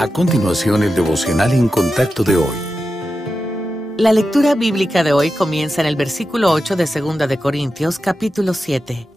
A continuación, el devocional en contacto de hoy. La lectura bíblica de hoy comienza en el versículo 8 de 2 de Corintios, capítulo 7.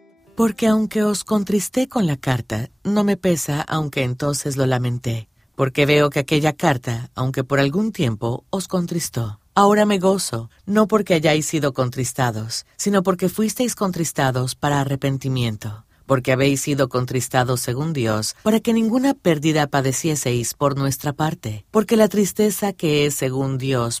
Porque aunque os contristé con la carta, no me pesa, aunque entonces lo lamenté, porque veo que aquella carta, aunque por algún tiempo, os contristó. Ahora me gozo, no porque hayáis sido contristados, sino porque fuisteis contristados para arrepentimiento porque habéis sido contristados según Dios, para que ninguna pérdida padecieseis por nuestra parte, porque la tristeza que es según Dios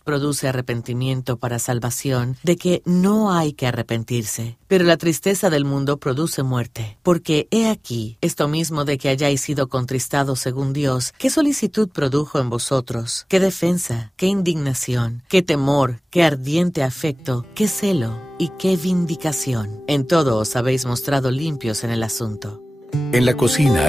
produce arrepentimiento para salvación, de que no hay que arrepentirse, pero la tristeza del mundo produce muerte, porque he aquí, esto mismo de que hayáis sido contristados según Dios, qué solicitud produjo en vosotros, qué defensa, qué indignación, qué temor, qué ardiente afecto, qué celo y qué vindicación. En todo os habéis mostrado limpios en el asunto. En la cocina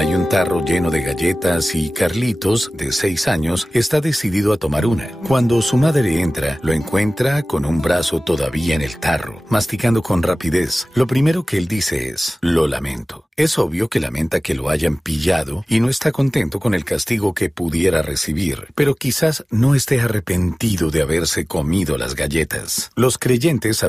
hay un tarro lleno de galletas y Carlitos, de seis años, está decidido a tomar una. Cuando su madre entra, lo encuentra con un brazo todavía en el tarro, masticando con rapidez. Lo primero que él dice es, lo lamento. Es obvio que lamenta que lo hayan pillado y no está contento con el castigo que pudiera recibir, pero quizás no esté arrepentido de haberse comido las galletas. Los creyentes a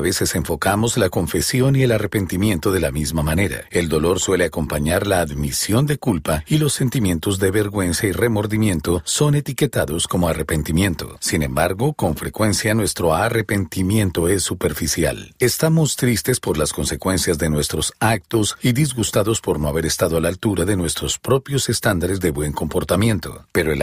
veces enfocamos la confesión y el arrepentimiento de la misma manera. El dolor suele acompañar la admisión de culpa y los sentimientos de vergüenza y remordimiento son etiquetados como arrepentimiento. Sin embargo, con frecuencia nuestro arrepentimiento es superficial. Estamos tristes por las consecuencias de nuestros actos y disgustados por no haber estado a la altura de nuestros propios estándares de buen comportamiento. Pero el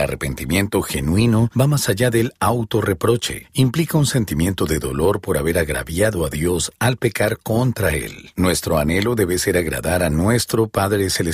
arrepentimiento genuino va más allá del autorreproche. Implica un sentimiento de dolor por haber agraviado a Dios al pecar contra Él. Nuestro anhelo debe ser agradar a nuestro Padre Celestial,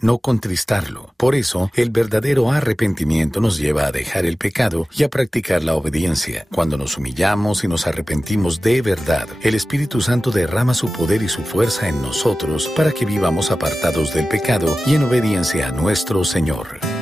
no contristarlo. Por eso, el verdadero arrepentimiento nos lleva a dejar el pecado y a practicar la obediencia. Cuando nos humillamos y nos arrepentimos de verdad, el Espíritu Santo derrama su poder y su fuerza en nosotros para que vivamos apartados del pecado y en obediencia a nuestro Señor.